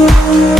you